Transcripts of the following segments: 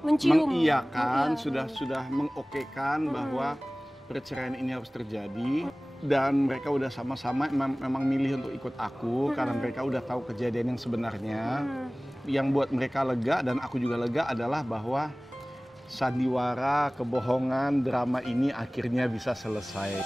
mencium mengiyakan, Iya. sudah sudah mengokekan bahwa perceraian ini harus terjadi dan mereka udah sama-sama mem- memang milih untuk ikut aku karena mereka udah tahu kejadian yang sebenarnya. Hmm. Yang buat mereka lega dan aku juga lega adalah bahwa sandiwara, kebohongan, drama ini akhirnya bisa selesai.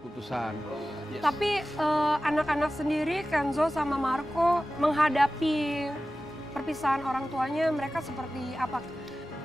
Putusan. Yes. Tapi eh, anak-anak sendiri Kenzo sama Marco menghadapi perpisahan orang tuanya mereka seperti apa?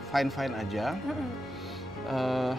Fine-fine aja. Mm-mm. eh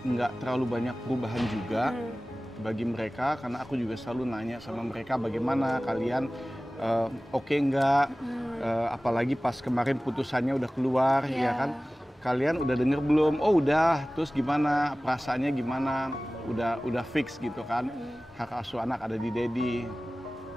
nggak terlalu banyak perubahan juga Hmm. bagi mereka karena aku juga selalu nanya sama mereka bagaimana kalian eh, oke nggak Hmm. Eh, apalagi pas kemarin putusannya udah keluar Iya. ya kan kalian udah denger belum oh udah terus gimana perasaannya gimana udah udah fix gitu kan Hmm. hak asuh anak ada di Dedi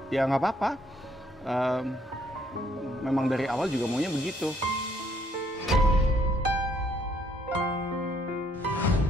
ya nggak apa-apa Em, memang dari awal juga maunya begitu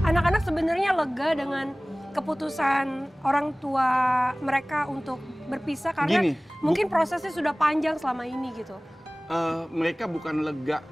Anak-anak sebenarnya lega dengan keputusan orang tua mereka untuk berpisah karena Gini, mungkin prosesnya sudah panjang selama ini gitu. Eh, mereka bukan lega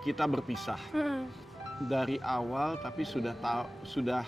kita berpisah Mm-mm. dari awal tapi sudah tahu sudah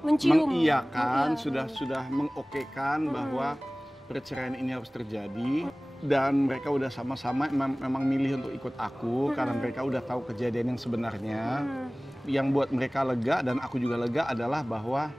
Mencium. mengiyakan, Iya. sudah sudah mengokekan bahwa perceraian ini harus terjadi dan mereka udah sama-sama mem- memang milih untuk ikut aku karena mereka udah tahu kejadian yang sebenarnya. Hmm. Yang buat mereka lega dan aku juga lega adalah bahwa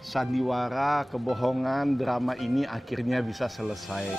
sandiwara, kebohongan, drama ini akhirnya bisa selesai.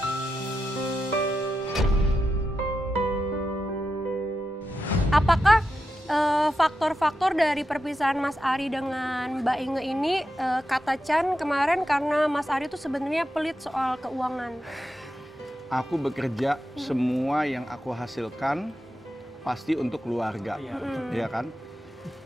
Apakah faktor-faktor dari perpisahan Mas Ari dengan Mbak Inge ini eh, kata Chan kemarin karena Mas Ari itu sebenarnya pelit soal keuangan. Aku bekerja semua yang aku hasilkan pasti untuk keluarga, ya kan?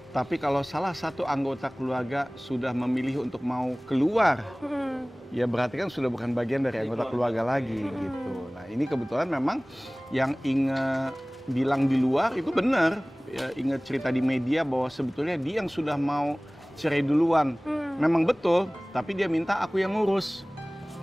Tapi kalau salah satu anggota keluarga sudah memilih untuk mau keluar, Mm-mm. ya berarti kan sudah bukan bagian dari anggota keluarga lagi gitu. Nah ini kebetulan memang yang Inge bilang di luar itu benar. Ya, Inge cerita di media bahwa sebetulnya dia yang sudah mau cerai duluan. Memang betul, tapi dia minta aku yang ngurus.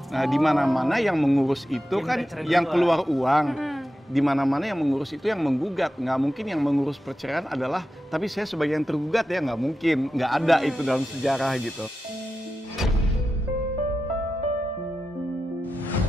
Nah di mana-mana yang mengurus itu Yang kan yang duluan. keluar uang. Mm. Di mana-mana yang mengurus itu yang menggugat. Nggak mungkin yang mengurus perceraian adalah, tapi saya sebagai yang tergugat ya nggak mungkin. Nggak ada itu dalam sejarah gitu.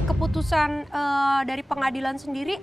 keputusan eh, dari pengadilan sendiri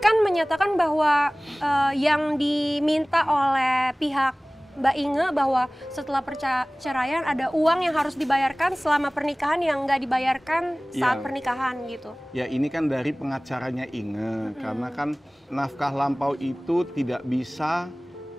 kan menyatakan bahwa eh, yang diminta oleh pihak Mbak Inge bahwa setelah perceraian ada uang yang harus dibayarkan selama pernikahan yang nggak dibayarkan saat Iya. pernikahan gitu. Ya ini kan dari pengacaranya Inge, karena kan nafkah lampau itu tidak bisa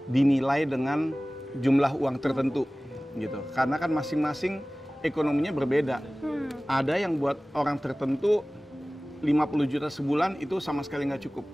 dinilai dengan jumlah uang tertentu gitu. Karena kan masing-masing ekonominya berbeda. Hmm. Ada yang buat orang tertentu 50 juta sebulan itu sama sekali nggak cukup.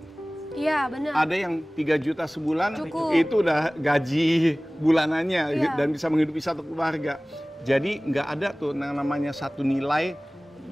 Iya benar. Ada yang 3 juta sebulan Cukup. itu udah gaji bulanannya Iya. dan bisa menghidupi satu keluarga. Jadi nggak ada tuh yang namanya satu nilai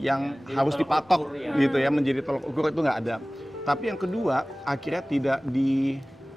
yang Jadi harus dipatok ukur ya. gitu ya menjadi tolok ukur itu nggak ada. Tapi yang kedua akhirnya tidak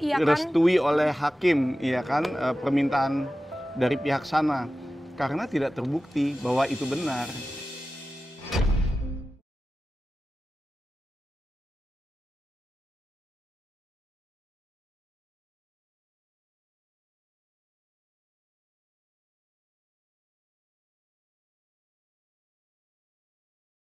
Iya kan? direstui oleh hakim, ya kan eh, permintaan dari pihak sana karena tidak terbukti bahwa itu benar.